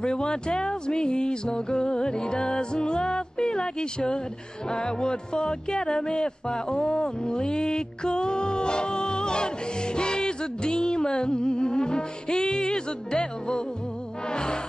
Everyone tells me he's no good. He doesn't love me like he should. I would forget him if I only could. He's a demon. He's a devil.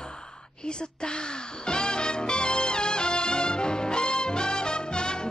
He's a dog.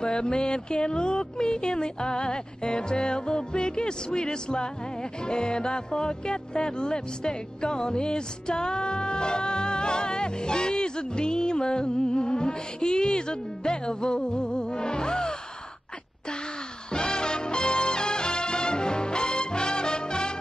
That man can look me in the eye and tell the biggest, sweetest lie. And I forget that lipstick on his tie. A demon. He's a devil. A.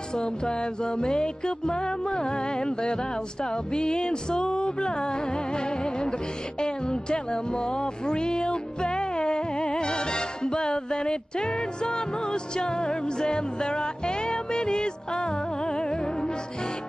Sometimes I make up my mind that I'll stop being so blind and tell him off real bad. But then it turns on those charms and there I am in his arms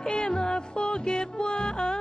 and I forget why I'm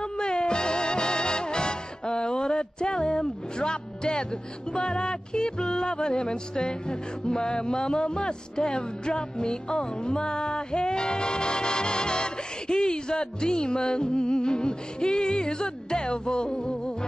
him drop dead, but I keep loving him instead. My mama must have dropped me on my head. He's a demon, he's a devil,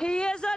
he is a